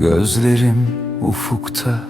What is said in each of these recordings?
Gözlerim ufukta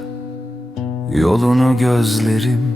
Yolunu gözlerim.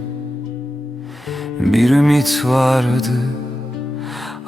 Bir ümit vardı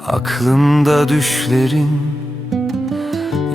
Aklımda düşlerin.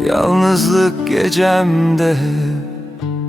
Yalnızlık gecemde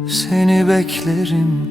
Seni beklerim.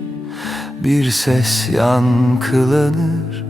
Bir ses yankılanır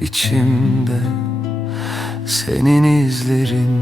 içimde Senin izlerin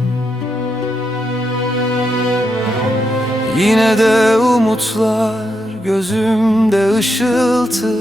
Yine de umutlar gözümde ışıltı.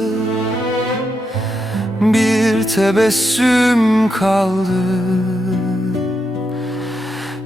Bir tebessüm kaldı.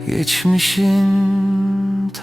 Geçmişin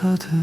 tadı.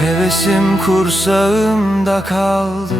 Hevesim kursağımda kaldı.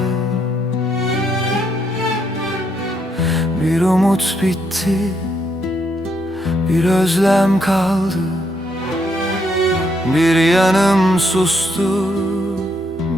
Bir umut bitti. Bir özlem kaldı bir yanım sustu,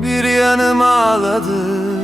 bir yanım ağladı.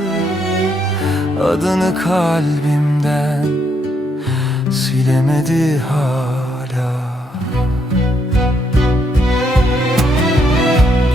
Adını kalbimden silemedi hala.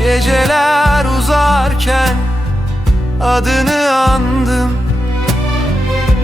Geceler uzarken adını andım.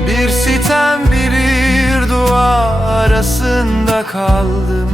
Bir sitem bir dua arasında kaldım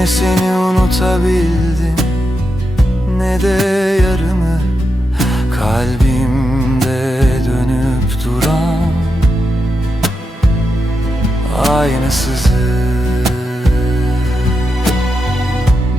ne seni unutabildim. Ne de yarımı Kalbimde dönüp duran Aynasızı.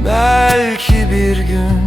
Belki bir gün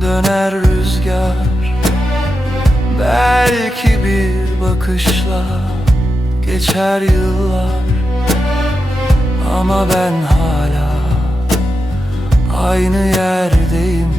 Döner rüzgar. Belki bir bakışla Geçer yıllar. Ama ben aynı yerdeyim.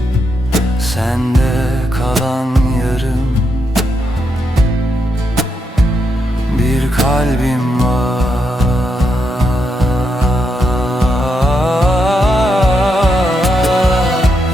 Sende kalan yarım. Bir kalbim var.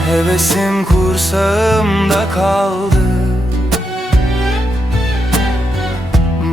Hevesim kursağımda kaldı.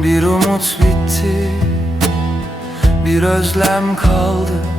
Bir umut bitti. Bir özlem kaldı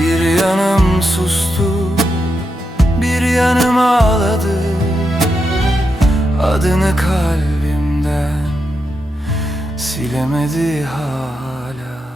Bir yanım sustu Bir yanım ağladı. Adını kalbimden Silemedi hala